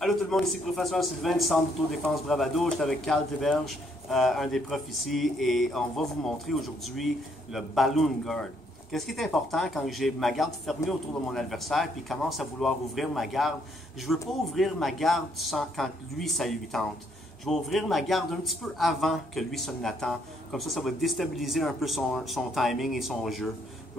Allô tout le monde, ici professeur Sylvain du Centre d'autodéfense Bravado. Je suis avec Carl Teberge, euh, un des profs ici, et on va vous montrer aujourd'hui le balloon guard. Qu'est-ce qui est important quand j'ai ma garde fermée autour de mon adversaire puis commence à vouloir ouvrir ma garde? Je ne veux pas ouvrir ma garde sans, quand lui, ça lui tente. Je vais ouvrir ma garde un petit peu avant que lui se n'attend. Comme ça, ça va déstabiliser un peu son, son timing et son jeu. Je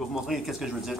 vais vous montrer qu'est-ce que je veux dire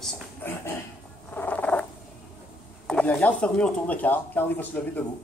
la garde fermée autour de Carl. Carl, il va se lever debout.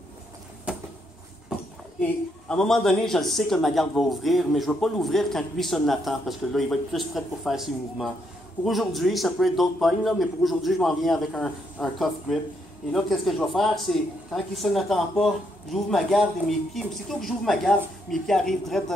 Et à un moment donné, je sais que ma garde va ouvrir, mais je ne veux pas l'ouvrir quand lui se n'attend, parce que là, il va être plus prêt pour faire ses mouvements. Pour aujourd'hui, ça peut être d'autres pognes, là, mais pour aujourd'hui, je m'en viens avec un, un cuff grip. Et là, qu'est-ce que je vais faire? C'est, quand il se n'attend pas, j'ouvre ma garde et mes pieds, aussitôt que j'ouvre ma garde, mes pieds arrivent direct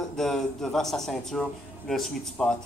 devant sa ceinture, le sweet spot.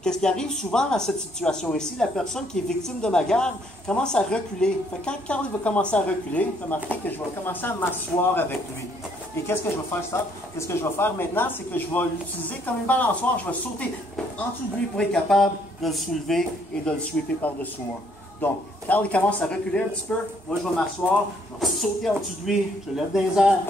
Qu'est-ce qui arrive souvent dans cette situation ici? La personne qui est victime de ma garde commence à reculer. quand Carl va commencer à reculer, remarquez que je vais commencer à m'asseoir avec lui. Et qu'est-ce que je vais faire ça? Qu'est-ce que je vais faire maintenant? C'est que je vais l'utiliser comme une balançoire. Je vais sauter en dessous de lui pour être capable de le soulever et de le sweeper par-dessus moi. Donc, Carl il commence à reculer un petit peu. Moi, je vais m'asseoir, je vais sauter en dessous de lui, je lève des airs,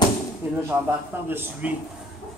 et là, j'embarque par-dessus lui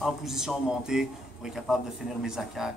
en position montée pour être capable de finir mes attaques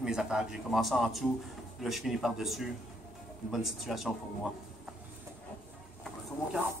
mes attaques. J'ai commencé en dessous, là je finis par-dessus. Une bonne situation pour moi. Mon camp.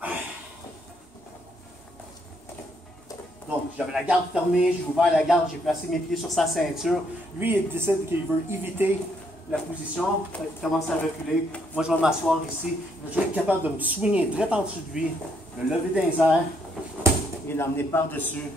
Donc, j'avais la garde fermée, j'ai ouvert la garde, j'ai placé mes pieds sur sa ceinture. Lui, il décide qu'il veut éviter la position, il commence à reculer. Moi, je vais m'asseoir ici. Je vais être capable de me soigner direct en dessous de lui, le lever les airs et l'emmener par-dessus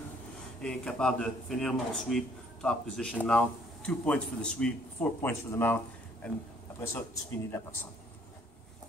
et capable de finir mon sweep, top position mount, two points for the sweep, four points for the mount, et après ça, tu finis la personne.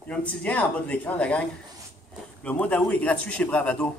Il y a un petit lien en bas de l'écran, la gang. Le mot d'AO est gratuit chez Bravado.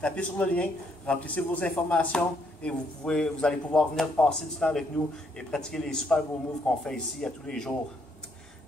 Tapez sur le lien, remplissez vos informations et vous allez pouvoir venir passer du temps avec nous et pratiquer les super beaux moves qu'on fait ici à tous les jours.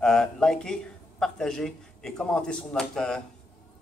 Euh, likez, partagez et commentez sur notre, euh,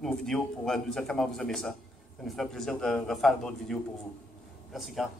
nos vidéos pour euh, nous dire comment vous aimez ça. Ça nous ferait plaisir de refaire d'autres vidéos pour vous. Merci, Carl.